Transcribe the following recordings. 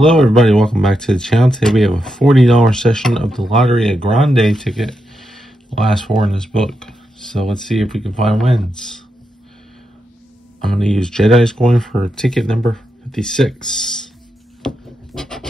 Hello everybody, welcome back to the channel. Today we have a $40 session of the Loteria Grande ticket. Last four in this book. So let's see if we can find wins. I'm going to use Jedi's coin for ticket number 56.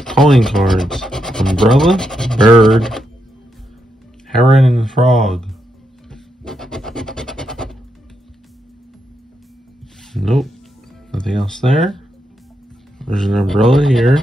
Calling cards. Umbrella, Bird, Heron and Frog. Nope. Nothing else there. There's an umbrella here.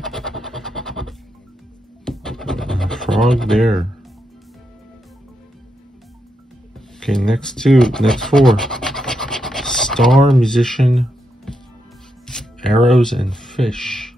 A frog there. Okay, next two, next four. Star, musician, arrows, and fish.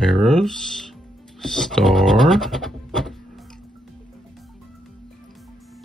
Arrows, star.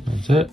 That's it.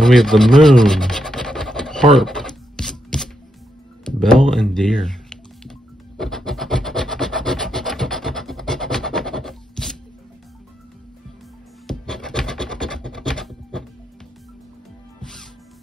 Then we have the moon, harp, bell, and deer.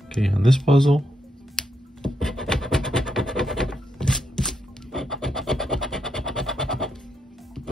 Okay, on this puzzle,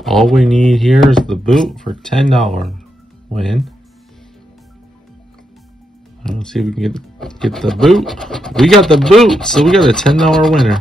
all we need here is the boot for $10 win. Let's see if we can get get the boot. We got the boot, so we got a ten dollar winner.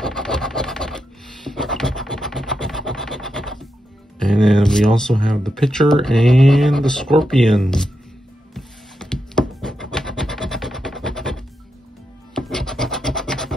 And then we also have the pitcher and the scorpion.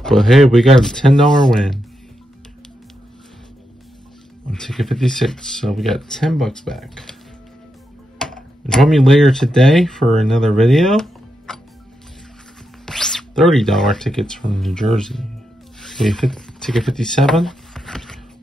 But hey, we got a ten dollar win. On ticket 56, so we got 10 bucks back. Join me later today for another video. $30 tickets from New Jersey. We have ticket 57.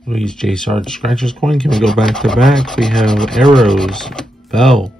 We use J Sarge Scratcher's coin. Can we go back to back? We have arrows, bell,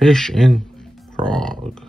fish, and frog.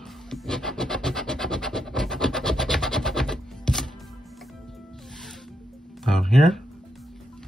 Down here,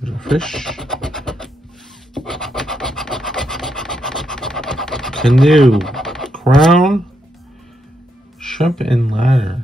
a fish. Canoe, crown, Shrimp and ladder.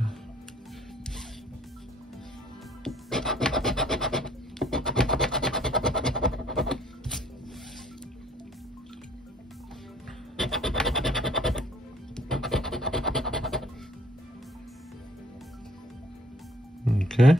Okay.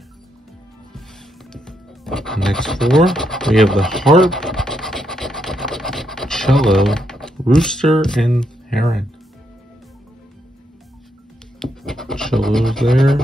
Next four, we have the harp, cello, rooster, and heron. Cellos there.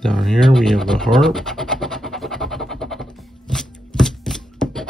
Down here we have the harp,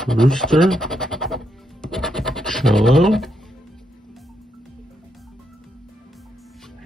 rooster, cello,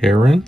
heron.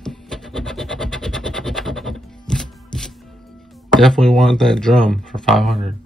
Definitely want that drum for 500.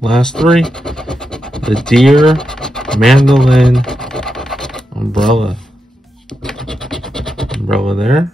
Last three, the deer, mandolin, umbrella. Umbrella there.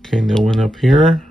Okay, no one up here.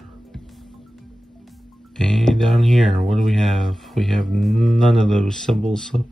And down here, what do we have? We have none of those symbols. So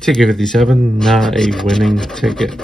ticket 57, not a winning ticket.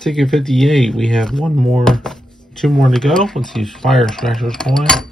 Ticket 58, we have one more, two more to go. Let's use Fire Scratcher's coin.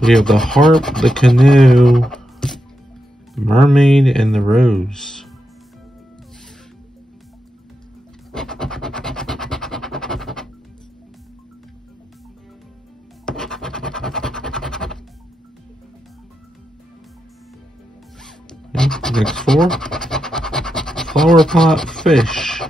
We have the harp, the canoe, the mermaid, and the rose. Next four. Flower pot fish.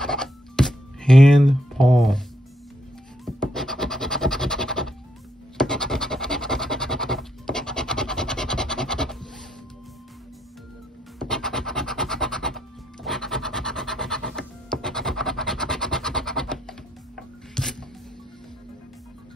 Hand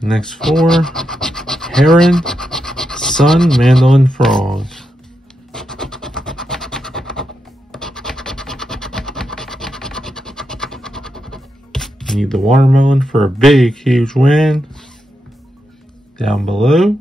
Next four, heron, sun, mandolin, frog. Need the watermelon for a big, huge win. down below.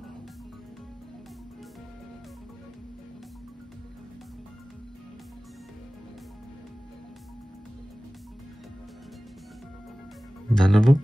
None of them.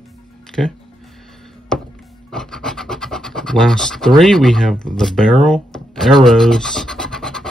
Last three, we have the barrel, arrows,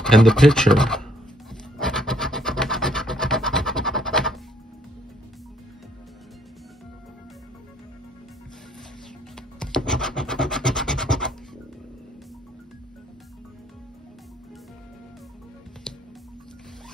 and the pitcher.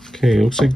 Okay, looks like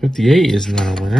58 is not a winner.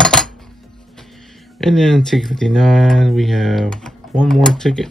And then take 59, we have one more ticket.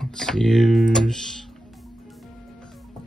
Let's use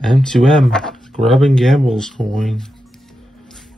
M2M, Grub and Gambles coin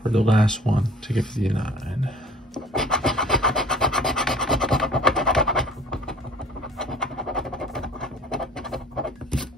for the last one, ticket 59.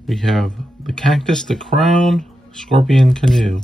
We have the Cactus, the Crown, Scorpion Canoe.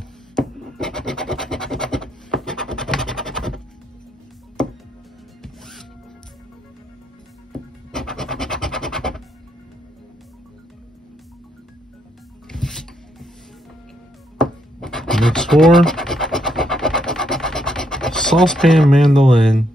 Saucepan Mandolin.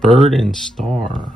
Bird and Star.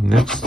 Next,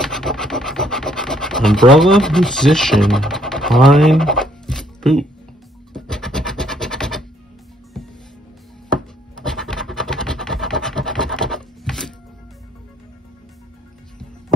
umbrella musician pine boot.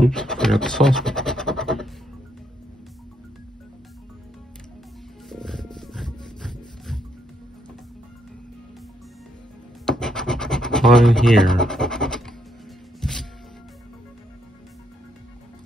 Oops, forgot the sauce. On here.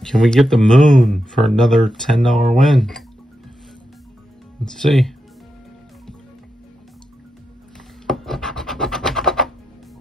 Can we get the moon for another $10 win? Let's see.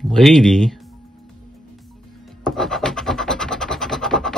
Lady.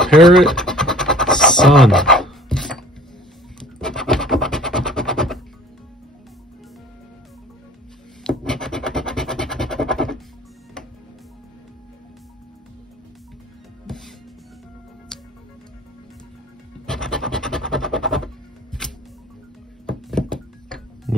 Parrot. Sun.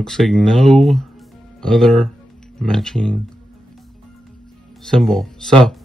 Looks like no other matching symbol. So,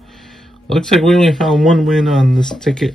looks like we only found one win on this ticket.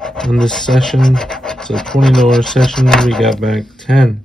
On this session. A $20 session. We got back 10.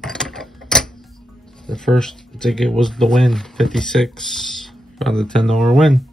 The first ticket was the win. 56. Found the $10 win.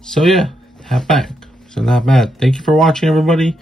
So yeah, half back. So not bad. Thank you for watching everybody.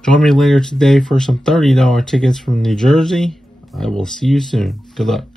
Join me later today for some $30 tickets from New Jersey. I will see you soon. Good luck.